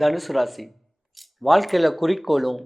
தனுசு ராசி. வாழ்க்கையில் குறிக்கோளும்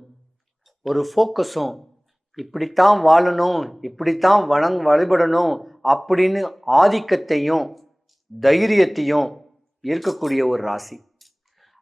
ஒரு ஃபோக்கஸும் இப்படித்தான் வாழணும் இப்படித்தான் வணங் வழிபடணும் அப்படின்னு ஆதிக்கத்தையும் தைரியத்தையும் இருக்கக்கூடிய ஒரு ராசி.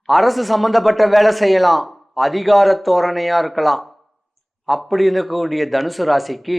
அரசு சம்பந்தப்பட்ட வேலை செய்யலாம் அதிகார தோரணையாக இருக்கலாம். அப்படி இருக்கக்கூடிய தனுசு ராசிக்கு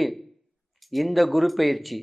இந்த குரு பயிற்சி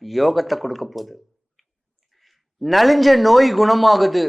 யோகத்தை கொடுக்க போகுது. நலிஞ்ச நோய் குணமாகுது.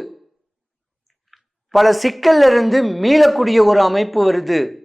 பல சிக்கல்ல இருந்து மீளக்கூடிய ஒரு அமைப்பு வருது.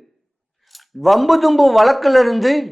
வம்பு தும்பு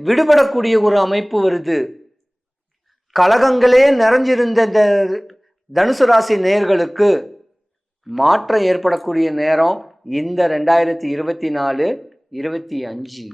விடுபடக்கூடிய ஒரு அமைப்பு வருது. கலகங்களே நிறைஞ்சிருந்த இந்த தனுசு ராசி நேயர்களுக்கு மாற்றம் ஏற்படக்கூடிய நேரம் இந்த ரெண்டாயிரத்தி இருபத்தி நாலு இருபத்தி அஞ்சு.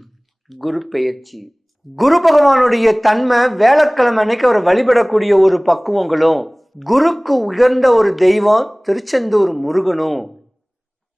குரு பெயர்ச்சி. குரு பகவானுடைய தன்மை வேலைக்கிழமை அன்னைக்கு அவர் வழிபடக்கூடிய ஒரு பக்குவங்களும் குருக்கு உயர்ந்த ஒரு தெய்வம் திருச்செந்தூர் முருகனும்.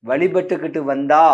வழிபட்டுக்கிட்டு வந்தா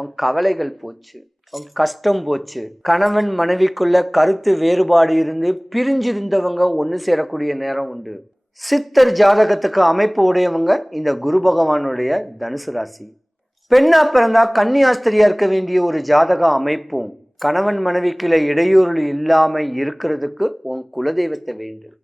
உன் கவலைகள் போச்சு உன் கஷ்டம் போச்சு. கணவன் மனைவிக்குள்ள கருத்து வேறுபாடு இருந்து பிரிஞ்சிருந்தவங்க ஒன்று சேரக்கூடிய நேரம் உண்டு. சித்தர் ஜாதகத்துக்கு அமைப்பு உடையவங்க இந்த குரு பகவானுடைய தனுசு ராசி. பெண்ணா பிறந்தா கன்னியாஸ்திரியா இருக்க வேண்டிய ஒரு ஜாதக அமைப்பும் கணவன் மனைவிக்குள்ள இடையூறு இல்லாம இருக்கிறதுக்கு உன் குலதெய்வத்தை வேண்டும்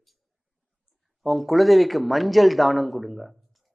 உன் குலதெய்விக்கு மஞ்சள் தானம் கொடுங்க.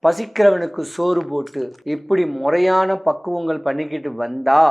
பசிக்கிறவனுக்கு சோறு போட்டு இப்படி முறையான பக்குவங்கள் பண்ணிக்கிட்டு வந்தா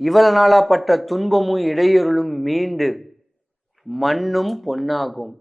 இவ்வளவு நாளா பட்ட துன்பமும் இடையூறலும் மீண்டு மண்ணும் பொன்னாகும்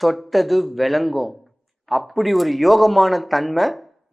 தொட்டது விளங்கும். அப்படி ஒரு யோகமான தன்மை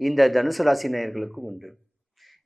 இந்த தனுசு ராசி நேயர்களுக்கு உண்டு.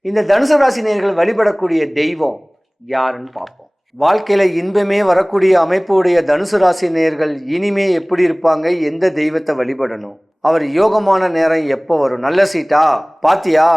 இந்த தனுசு ராசி நேயர்கள் வழிபடக்கூடிய தெய்வம் யாருன்னு பார்ப்போம். வாழ்க்கையில இன்பமே வரக்கூடிய அமைப்புடைய தனுசு ராசி நேயர்கள் இனிமே எப்படி இருப்பாங்க? எந்த தெய்வத்தை வழிபடணும்? அவர் யோகமான நேரம் எப்போ வரும்? நல்ல சீட்டா? பாத்தியா?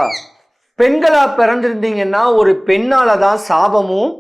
பெண்களா பிறந்திருந்தீங்கன்னா ஒரு பெண்ணால தான் சாபமும்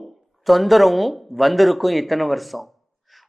தொந்தரவும் வந்திருக்கும் இத்தனை வருஷம்.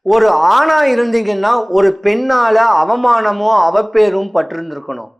ஒரு ஆணா இருந்தீங்கன்னா ஒரு பெண்ணால அவமானமும் அவப்பேரும் பட்டிருந்திருக்கணும்.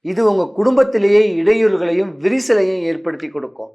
இது உங்க குடும்பத்திலேயே இடையூறுகளையும் விரிசலையும் ஏற்படுத்தி கொடுக்கும்.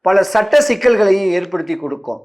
பல சட்ட சிக்கல்களையும் ஏற்படுத்தி கொடுக்கும்.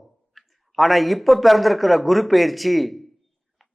ஆனா இப்ப பிறந்திருக்கிற குரு பயிற்சி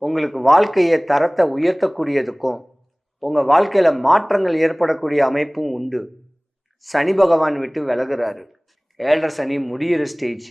உங்களுக்கு வாழ்க்கையை தரத்தை உயர்த்தக்கூடியதுக்கும் உங்கள் வாழ்க்கையில் மாற்றங்கள் ஏற்படக்கூடிய அமைப்பும் உண்டு. சனி பகவான் விட்டு விலகுறாரு. ஏழரை சனி முடியிற ஸ்டேஜ்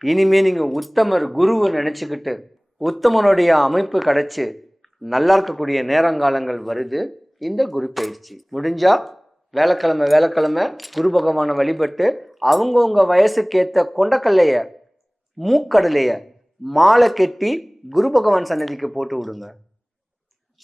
இனிமே நீங்கள் உத்தமர் குருவை நினச்சிக்கிட்டு உத்தமனுடைய அமைப்பு கிடச்சி நல்லா இருக்கக்கூடிய நேரங்காலங்கள் வருது. இந்த குரு பயிற்சி முடிஞ்சால் வேலைக்கிழமை வேலைக்கிழமை குரு பகவானை வழிபட்டு அவங்கவுங்க வயசுக்கேற்ற கொண்டக்கல்லைய மூக்கடலையை மாலை கெட்டி குரு பகவான் சன்னதிக்கு போட்டு விடுங்க.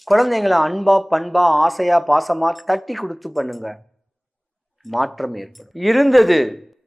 குழந்தைங்களை அன்பா பண்பா ஆசையா பாசமா தட்டி கொடுத்து பண்ணுங்க. மாற்றம் ஏற்படும். இருந்தது.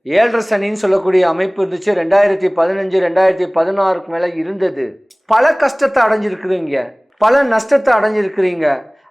ஏழரை சனின்னு சொல்லக்கூடிய அமைப்பு இருந்துச்சு. ரெண்டாயிரத்தி பதினஞ்சு ரெண்டாயிரத்தி பதினாறுக்கு மேல இருந்தது. பல கஷ்டத்தை அடைஞ்சிருக்குறீங்க பல நஷ்டத்தை அடைஞ்சிருக்கிறீங்க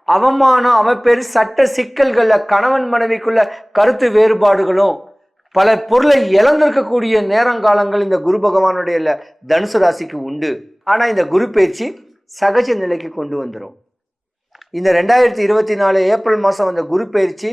அவமானம் அவப்பேரு சட்ட சிக்கல்களில் கணவன் மனைவிக்குள்ள கருத்து வேறுபாடுகளும் பல பொருளை இழந்திருக்கக்கூடிய நேரங்காலங்கள் இந்த குரு பகவானுடைய தனுசு ராசிக்கு உண்டு. ஆனால் இந்த குரு பயிற்சி சகஜ நிலைக்கு கொண்டு வந்துடும் இந்த ரெண்டாயிரத்தி இருபத்தி நாலு ஏப்ரல் மாதம் வந்த குரு பயிற்சி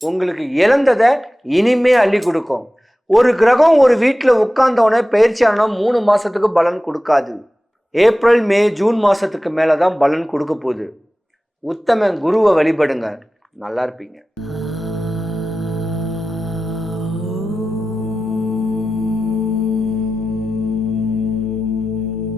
உங்களுக்கு இழந்ததை இனிமே அள்ளி கொடுக்கும். ஒரு கிரகம் ஒரு வீட்டில் உட்கார்ந்தவொடனே பயிற்சி மூணு மாதத்துக்கு பலன் கொடுக்காது. ஏப்ரல் மே ஜூன் மாதத்துக்கு மேலே தான் பலன் கொடுக்க போகுது. உத்தம குருவை வழிபடுங்க. நல்லா இருப்பீங்க.